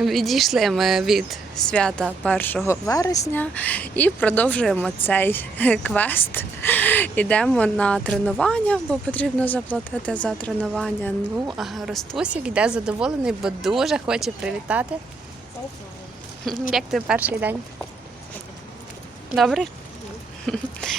Відійшли ми від свята 1 вересня і продовжуємо цей квест. Йдемо на тренування, бо потрібно заплатити за тренування. Ну, а Ростусік йде задоволений, бо дуже хоче привітати. Як ти перший день? Добре?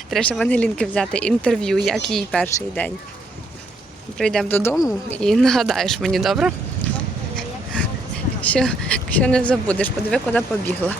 Треба ще в Ангелінки взяти інтерв'ю, як їй перший день. Прийдемо додому і нагадаєш мені, добре? Якщо, що не забудеш, подиви, куди побігла.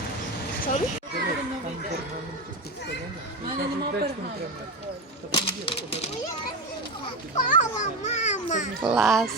Клас.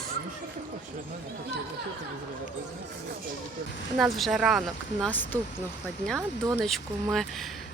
У нас вже ранок наступного дня. Донечку ми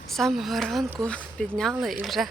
з самого ранку підняли і вже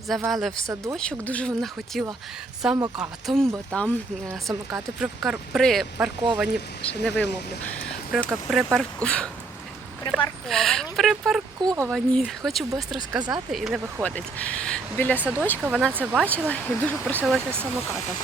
завели в садочок. Дуже вона хотіла самокатом, бо там е, самокати припарковані, ще не вимовлю. Припарку... Припарковані. Припарковані. Хочу швидко сказати і не виходить. Біля садочка вона це бачила і дуже просилася з самокатом.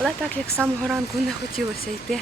Але так як з самого ранку не хотілося йти,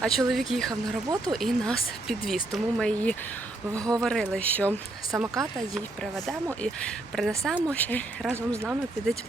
а чоловік їхав на роботу і нас підвіз. Тому ми її вговорили, що самоката їй приведемо і принесемо ще разом з нами підуть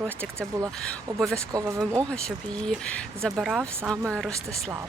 Ростік це була обов'язкова вимога, щоб її забирав саме Ростислав.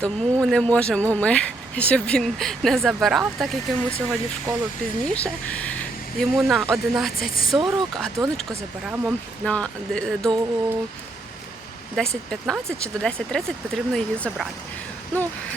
Тому не можемо ми, щоб він не забирав, так як йому сьогодні в школу пізніше. Йому на 11.40, а донечку заберемо на до 10.15 чи до 10.30 потрібно її забрати.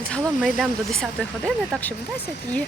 Загалом ми йдемо до 10 години, так щоб 10 її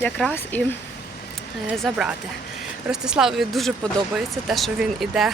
якраз і е, забрати. Ростиславові дуже подобається те, що він іде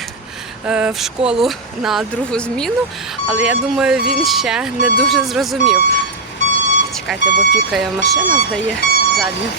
е, в школу на другу зміну, але я думаю, він ще не дуже зрозумів. Чекайте, бо пікає машина, здає задню.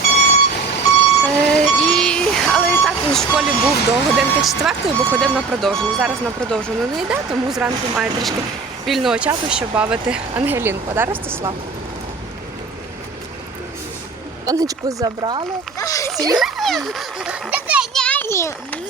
Е, і, але і так він в школі був до годинки четвертої, бо ходив на продовжену. Зараз на продовжену не йде, тому зранку має трішки вільного часу, щоб бавити Ангелінку. Да, Ростислав? Донечку забрали. Всі,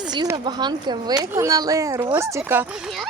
всі забаганки виконали, Ростіка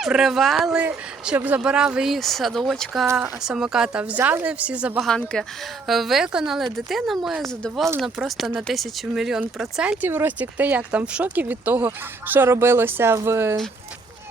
привели, щоб забирав її з садочка, самоката взяли, всі забаганки е, виконали. Дитина моя задоволена просто на тисячу мільйон процентів. Ростік, ти як там в шокі від того, що робилося в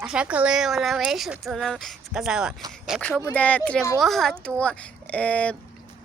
А ще коли вона вийшла, то нам сказала, якщо буде тривога, то е,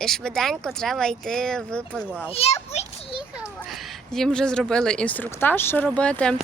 швиденько треба йти в підвал. Їм вже зробили інструктаж, що робити.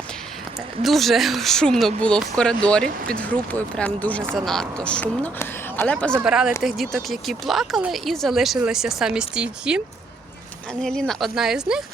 Дуже шумно було в коридорі під групою, прям дуже занадто шумно. Але позабирали тих діток, які плакали, і залишилися самі стійкі. Ангеліна одна із них.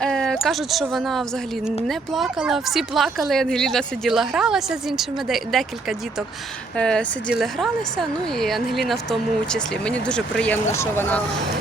Е, кажуть, що вона взагалі не плакала. Всі плакали. Ангеліна сиділа, гралася з іншими, декілька діток е, сиділи, гралися. Ну і Ангеліна в тому числі. Мені дуже приємно, що вона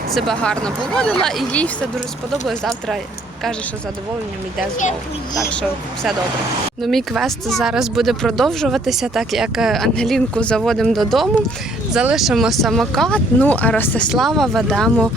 себе гарно поводила, і їй все дуже сподобалось. Завтра каже, що задоволенням йде знову. Так що все добре. Ну, мій квест зараз буде продовжуватися, так як е, Ангелінку заводимо додому, залишимо самокат. Ну а Ростислава ведемо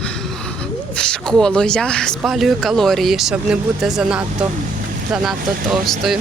в школу. Я спалюю калорії, щоб не бути занадто, занадто товстою.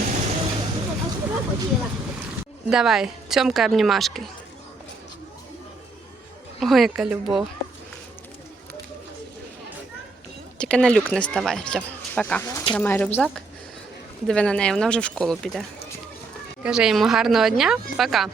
Давай, цьомка обнімашки. Ой, яка любов. Тільки на люк не ставай. Все, пока. Тримай рюкзак. Диви на неї, вона вже в школу піде. Кажи йому гарного дня, пока.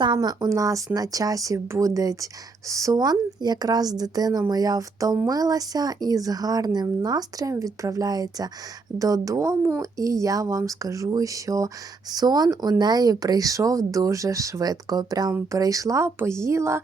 Саме у нас на часі буде сон. Якраз дитина моя втомилася і з гарним настроєм відправляється додому. І я вам скажу, що сон у неї прийшов дуже швидко. Прям прийшла, поїла,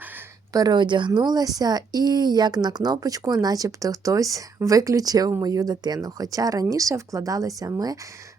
переодягнулася, і як на кнопочку, начебто хтось виключив мою дитину. Хоча раніше вкладалися ми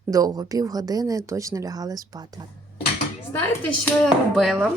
довго, півгодини точно лягали спати. Знаєте, що я робила?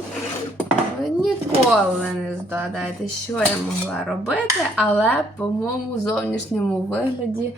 Ви ніколи не здогадаєте, що я могла робити, але по моєму зовнішньому вигляді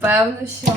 певно, що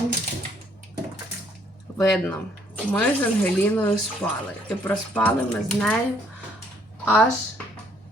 видно. Ми з Ангеліною спали. І проспали ми з нею аж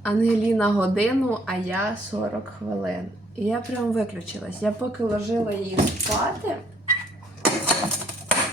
Ангеліна годину, а я 40 хвилин. І я прям виключилась. Я поки ложила її спати,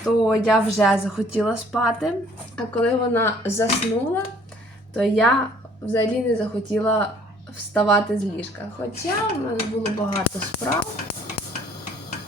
то я вже захотіла спати. А коли вона заснула, то я взагалі не захотіла вставати з ліжка. Хоча в мене було багато справ.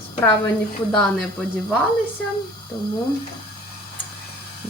Справи нікуди не подівалися, тому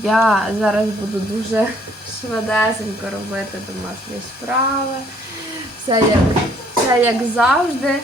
я зараз буду дуже швидесенько робити домашні справи. Все як, все як завжди.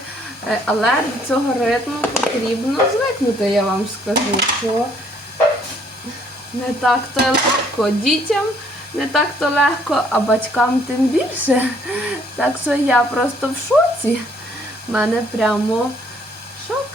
Е, Але до цього ритму потрібно звикнути, я вам скажу, що не так то легко дітям, не так то легко, а батькам тим більше. Так що я просто в шоці. У мене прямо шок.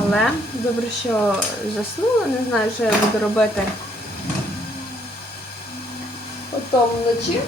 Але добре, що заснула, не знаю, що я буду робити потім вночі.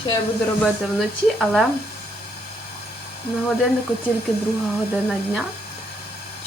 Що я буду робити вночі, але на годиннику тільки друга година дня,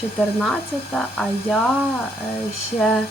14, а я е, ще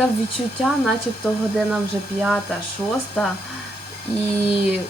таке відчуття, начебто година вже п'ята, шоста, і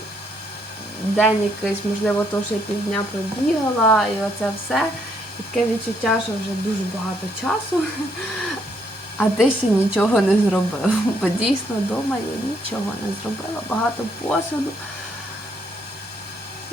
день якийсь, можливо, то, що я півдня пробігала, і оце все. І таке відчуття, що вже дуже багато часу, а ти ще нічого не зробив. Бо дійсно вдома я нічого не зробила, багато посуду.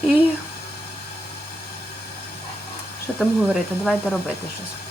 І що там говорити? Давайте робити щось.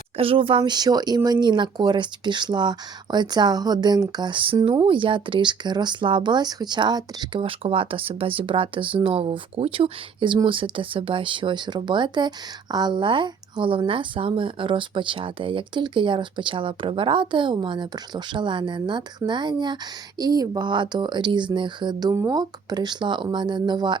Скажу вам, що і мені на користь пішла оця годинка сну. Я трішки розслабилась, хоча трішки важкувато себе зібрати знову в кучу і змусити себе щось робити. Але головне саме розпочати. Як тільки я розпочала прибирати, у мене прийшло шалене натхнення і багато різних думок. Прийшла у мене нова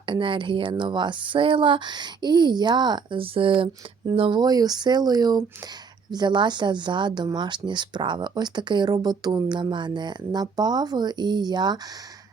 енергія, нова сила, і я з новою силою взялася за домашні справи. Ось такий роботун на мене напав, і я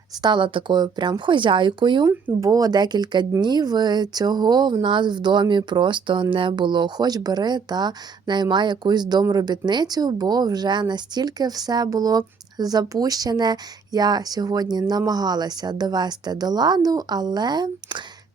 стала такою прям хозяйкою, бо декілька днів цього в нас в домі просто не було. Хоч бери та наймай якусь домробітницю, бо вже настільки все було. Запущене, я сьогодні намагалася довести до ладу, але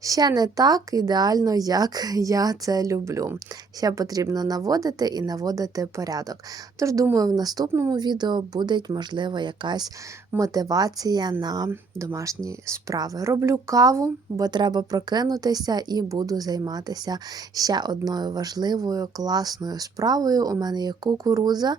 ще не так ідеально, як я це люблю. Ще потрібно наводити і наводити порядок. Тож, думаю, в наступному відео буде, можливо, якась мотивація на домашні справи. Роблю каву, бо треба прокинутися і буду займатися ще одною важливою, класною справою. У мене є кукурудза.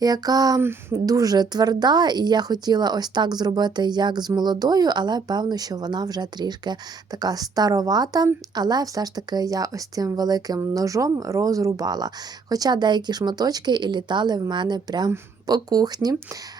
Яка дуже тверда, і я хотіла ось так зробити, як з молодою, але певно, що вона вже трішки така старовата, але все ж таки я ось цим великим ножом розрубала. Хоча деякі шматочки і літали в мене прямо по кухні,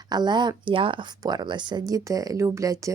але я впоралася. Діти люблять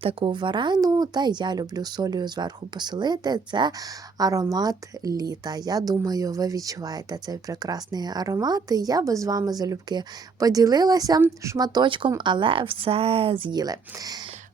таку варену, та я люблю солью зверху поселити. Це аромат літа. Я думаю, ви відчуваєте цей прекрасний аромат. І я би з вами залюбки поділилася шматочком, але все з'їли.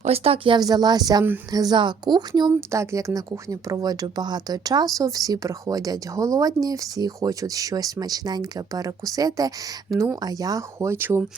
Ось так я взялася за кухню, так як на кухні проводжу багато часу, всі приходять голодні, всі хочуть щось смачненьке перекусити. Ну, а я хочу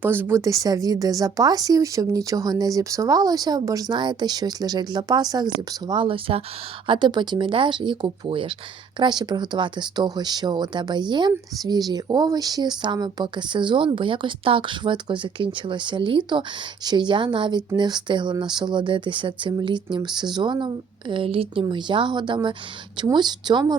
позбутися від запасів, щоб нічого не зіпсувалося, бо ж знаєте, щось лежить в запасах, зіпсувалося, а ти потім йдеш і купуєш. Краще приготувати з того, що у тебе є, свіжі овочі, саме поки сезон, бо якось так швидко закінчилося літо, що я навіть не встигла насолодитися цим літнім сезоном, е, літніми ягодами. Чомусь в цьому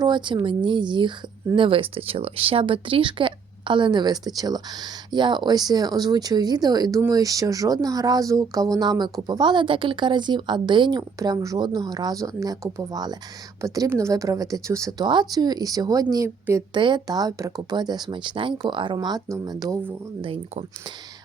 році мені їх не вистачило. Ще би трішки, але не вистачило. Я ось е, озвучую відео і думаю, що жодного разу кавунами купували декілька разів, а диню прям жодного разу не купували. Потрібно виправити цю ситуацію і сьогодні піти та прикупити смачненьку ароматну медову диньку.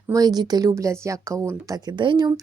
Мої діти люблять як кавун, так і диню.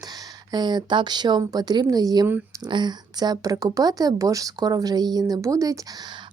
Е, Так що потрібно їм е, це прикупити, бо ж скоро вже її не буде,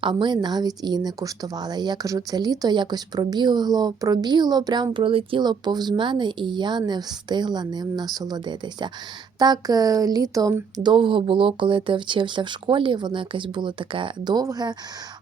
а ми навіть її не куштували. Я кажу, це літо якось пробігло, пробігло, прямо пролетіло повз мене, і я не встигла ним насолодитися. Так, е, літо довго було, коли ти вчився в школі, воно якесь було таке довге.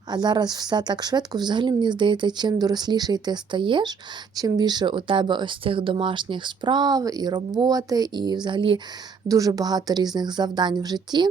А зараз все так швидко. Взагалі, мені здається, чим доросліший ти стаєш, чим більше у тебе ось цих домашніх справ і роботи, і взагалі дуже багато різних завдань в житті,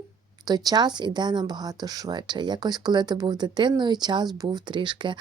то час іде набагато швидше. Якось, коли ти був дитиною, час був трішки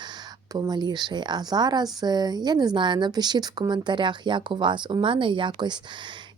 помаліший. А зараз, е, я не знаю, напишіть в коментарях, як у вас. У мене якось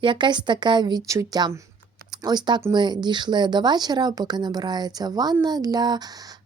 якесь таке відчуття. Ось так ми дійшли до вечора, поки набирається ванна для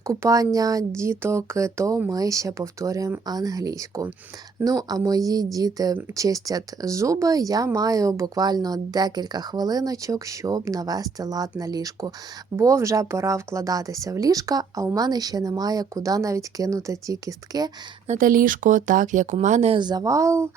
купання діток, то ми ще повторюємо англійську. Ну, а мої діти чистять зуби. Я маю буквально декілька хвилиночок, щоб навести лад на ліжку, бо вже пора вкладатися в ліжка, а у мене ще немає куди навіть кинути ті кістки на те ліжко, так як у мене завал,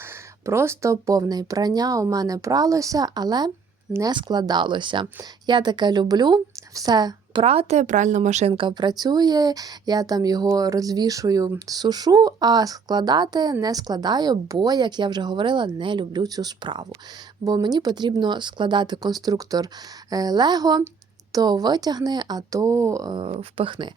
просто повний прання у мене пралося, але не складалося. Я таке люблю, все прати, пральна машинка працює, я там його розвішую, сушу, а складати не складаю, бо, як я вже говорила, не люблю цю справу. Бо мені потрібно складати конструктор е, Лего, то витягни, а то е, впихни.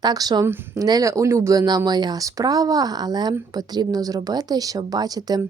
Так що не улюблена моя справа, але потрібно зробити, щоб бачити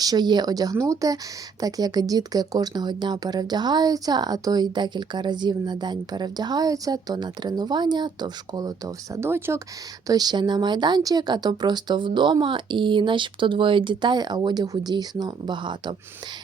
що є одягнути, так як дітки кожного дня перевдягаються, а то й декілька разів на день перевдягаються, то на тренування, то в школу, то в садочок, то ще на майданчик, а то просто вдома. І начебто двоє дітей, а одягу дійсно багато.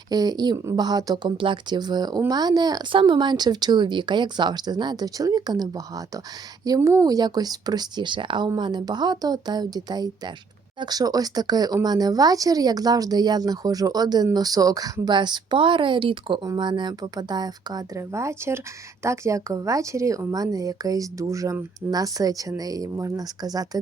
І, і багато комплектів у мене, саме менше в чоловіка, як завжди. Знаєте, в чоловіка небагато. Йому якось простіше, а у мене багато, та й у дітей теж. Так що ось такий у мене вечір. Як завжди, я знаходжу один носок без пари. Рідко у мене попадає в кадри вечір, так як ввечері у мене якийсь дуже насичений, можна сказати,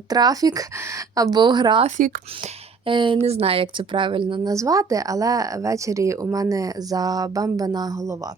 трафік або графік. Е, Не знаю, як це правильно назвати, але ввечері у мене забембана голова.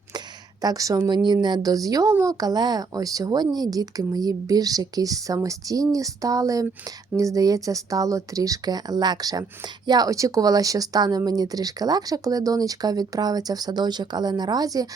Так що мені не до зйомок, але ось сьогодні дітки мої більш якісь самостійні стали. Мені здається, стало трішки легше. Я очікувала, що стане мені трішки легше, коли донечка відправиться в садочок, але наразі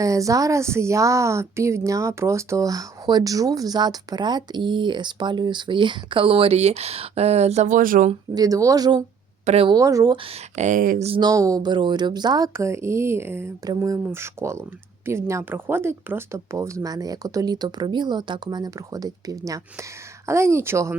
е, зараз я півдня просто ходжу взад-вперед і спалюю свої калорії. Е, Завожу, відвожу. Привожу, е, знову беру рюкзак і прямуємо в школу півдня проходить просто повз мене. Як ото літо пробігло, так у мене проходить півдня. Але нічого.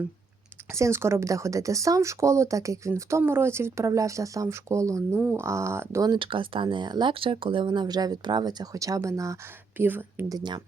Син скоро буде ходити сам в школу, так як він в тому році відправлявся сам в школу. Ну, а донечка стане легше, коли вона вже відправиться хоча б на півдня.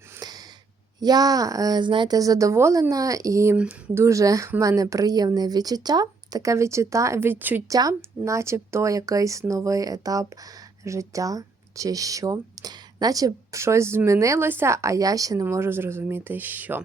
Я, е, знаєте, задоволена і дуже в мене приємне відчуття. Таке відчуття, відчуття, начебто якийсь новий етап життя чи що наче щось змінилося, а я ще не можу зрозуміти, що.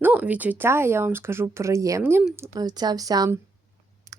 Ну, відчуття, я вам скажу, приємні. Ця вся.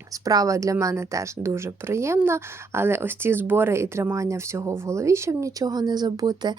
Справа для мене теж дуже приємна, але ось ці збори і тримання всього в голові, щоб нічого не забути,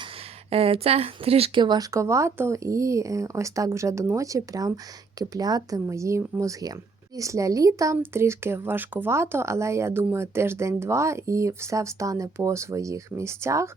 е, це трішки важковато, і е, ось так вже до ночі прям кипляти мої мозги. Після літа трішки важкувато, але я думаю, тиждень-два і все встане по своїх місцях.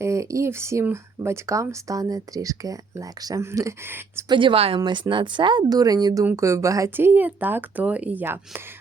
Е, і всім батькам стане трішки легше. Сподіваємось на це. Дурені думкою багатіє, так то і я.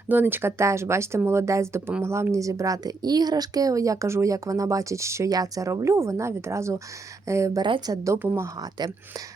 Донечка теж, бачите, молодець допомогла мені зібрати іграшки. Я кажу, як вона бачить, що я це роблю, вона відразу е, береться допомагати.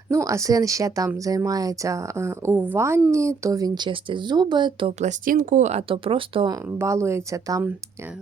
Ну, а син ще там займається е, у ванні, то він чистить зуби, то пластинку, а то просто балується там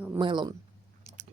милом.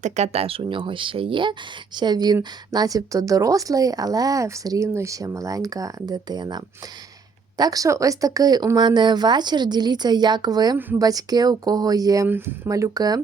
Таке теж у нього ще є. Ще він, начебто, дорослий, але все рівно ще маленька дитина. Так що, ось такий у мене вечір. Діліться, як ви, батьки, у кого є малюки.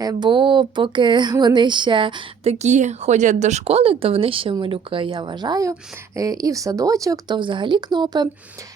Е, бо поки вони ще такі ходять до школи, то вони ще малюки, я вважаю. Е, і в садочок, то взагалі кнопи.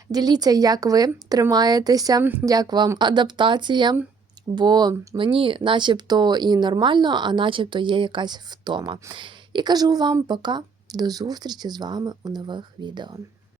Діліться, як ви тримаєтеся, як вам адаптація бо мені начебто і нормально, а начебто є якась втома. І кажу вам пока, до зустрічі з вами у нових відео.